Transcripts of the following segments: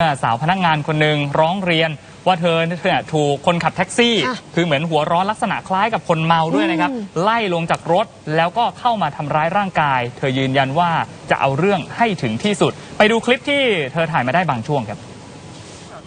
สาวพนักงานคนหนึ่งร้องเรียนว่าเธอเนี่ยถูกคนขับแท็กซี่ค่ะคือเหมือนหัวร้อนลักษณะคล้ายกับคนเมาด้วยนะครับอืมไล่ลงจากรถแล้วก็เข้ามาทำร้ายร่างกาย เธอยืนยันว่าจะเอาเรื่องให้ถึงที่สุด ไปดูคลิปที่เธอถ่ายมาได้บางช่วงครับ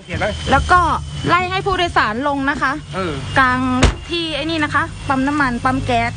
เขียนเลยแล้วก็ไล่ให้ผู้โดยสารลงนะคะเออกลางที่ไอ้นี่นะคะปั๊มน้ำมันปั๊มแก๊ส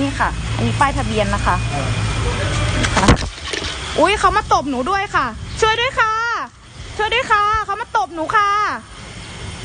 นี่ค่ะ อันนี้ป้ายทะเบียนนะคะนี่ค่ะอุ้ยเขามาตบหนูด้วยค่ะ ช่วยด้วยค่ะ ช่วยด้วยค่ะ เขามาตบหนูค่ะ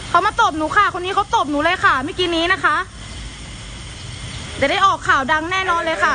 เขามาตบหนูค่ะ คนนี้เขาตบหนูเลยค่ะเมื่อกี้นี้นะคะจะได้ออกข่าวดังแน่นอนเลยค่ะ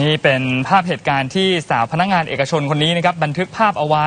นี่เป็นภาพเหตุการณ์ที่สาวพนักงานเอกชนคนนี้นะครับบันทึกภาพเอาไว้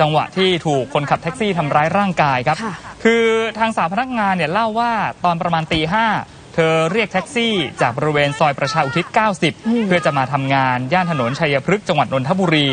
จังหวะที่ถูกคนขับแท็กซี่ทำร้ายร่างกายครับค่ะคือทางสาวพนักงานเนี่ยเล่าว่าตอนประมาณตีห้าเธอเรียกแท็กซี่จากบริเวณซอยประชาอุทิศ 90 เพื่อจะมาทำงานย่านถนนชัยพฤกษ์จังหวัดนนทบุรี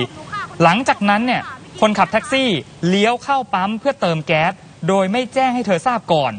หลังจากนั้นเนี่ย คนขับแท็กซี่เลี้ยวเข้าปั๊มเพื่อเติมแก๊สโดยไม่แจ้งให้เธอทราบก่อน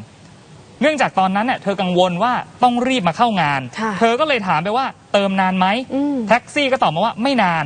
เนื่องจากตอนนั้นเน่ยเธอกังวลว่าต้องรีบมาเข้างาน ค่ะเธอก็เลยถามไปว่าเติมนานไหมอืม แท็กซี่ก็ตอบมาว่าไม่นาน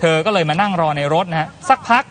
เธอก็เลยมานั่งรอในรถนะฮะสักพัก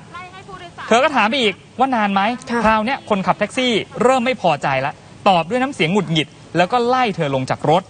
เธอก็ถามไปอีกว่านานไหมค่ะ คราวเนี้ยคนขับแท็กซี่เริ่มไม่พอใจแล้วตอบด้วยน้ำเสียงหงุดหงิด แล้วก็ไล่เธอลงจากรถ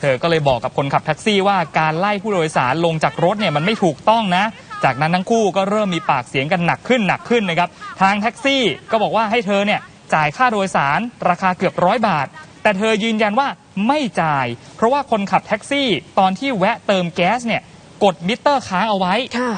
เธอก็เลยบอกกับคนขับแท็กซี่ว่าการไล่ผู้โดยสารลงจากรถเนี่ยมันไม่ถูกต้องนะ จากนั้นทั้งคู่ก็เริ่มมีปากเสียงกันหนักขึ้นหนักขึ้นนะครับ ทางแท็กซี่ก็บอกว่าให้เธอเนี่ยจ่ายค่าโดยสารราคาเกือบร้อยบาท แต่เธอยืนยันว่าไม่จ่าย เพราะว่าคนขับแท็กซี่ตอนที่แวะเติมแก๊สเนี่ยกดมิเตอร์ค้างเอาไว้ค่ะ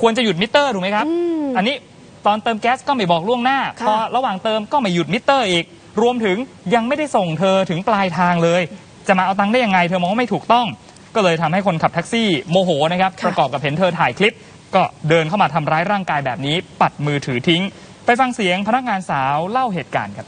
ควรจะหยุดมิเตอร์ถูกไหมครับอืมอันนี้ตอนเติมแก๊สก็ไม่บอกล่วงหน้าค่ะพอระหว่างเติมก็ไม่หยุดมิเตอร์อีก รวมถึงยังไม่ได้ส่งเธอถึงปลายทางเลย จะมาเอาตังค์ได้ยังไง เธอมองว่าไม่ถูกต้อง ก็เลยทำให้คนขับแท็กซี่โมโหนะครับค่ะประกอบกับเห็นเธอถ่ายคลิป ก็เดินเข้ามาทำร้ายร่างกายแบบนี้ ปัดมือถือทิ้ง ไปฟังเสียงพนักงานสาวเล่าเหตุการณ์ครับ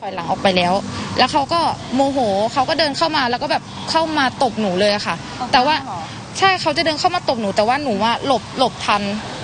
ถอยหลังออกไปแล้ว แล้วเขาก็โมโหเขาก็เดินเข้ามาแล้วก็แบบเข้ามาตบหนูเลยอะค่ะ แต่ว่าใช่เขาจะเดินเข้ามาตบหนู แต่ว่าหนูว่าหลบหลบทัน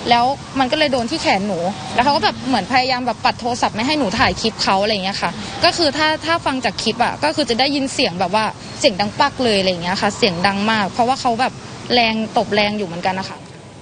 แล้วมันก็เลยโดนที่แขนหนู แล้วเขาก็แบบเหมือนพยายามแบบปัดโทรศัพท์ไม่ให้หนูถ่ายคลิปเขาอะไรอย่างเงี้ยค่ะ ก็คือถ้าถ้าฟังจากคลิปอะก็คือจะได้ยินเสียงแบบว่าเสียงดังปักเลยอะไรอย่างเงี้ยค่ะ เสียงดังมาก เพราะว่าเขาแบบแรงตบแรงอยู่เหมือนกันนะคะ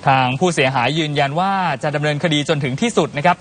ทางผู้เสียหายยืนยันว่าจะดำเนินคดีจนถึงที่สุดนะครับ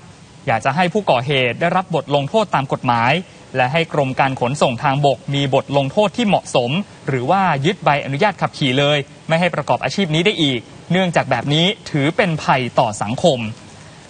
อยากจะให้ผู้ก่อเหตุได้รับบทลงโทษตามกฎหมาย และให้กรมการขนส่งทางบก มีบทลงโทษที่เหมาะสม หรือว่ายึดใบอนุญาตขับขี่เลย ไม่ให้ประกอบอาชีพนี้ได้อีก เนื่องจากแบบนี้ถือเป็นภัยต่อสังคม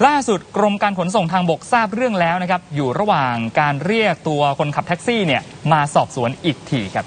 ล่าสุดกรมการขนส่งทางบกทราบเรื่องแล้วนะครับ อยู่ระหว่างการเรียกตัวคนขับแท็กซี่เนี่ยมาสอบสวนอีกทีครับ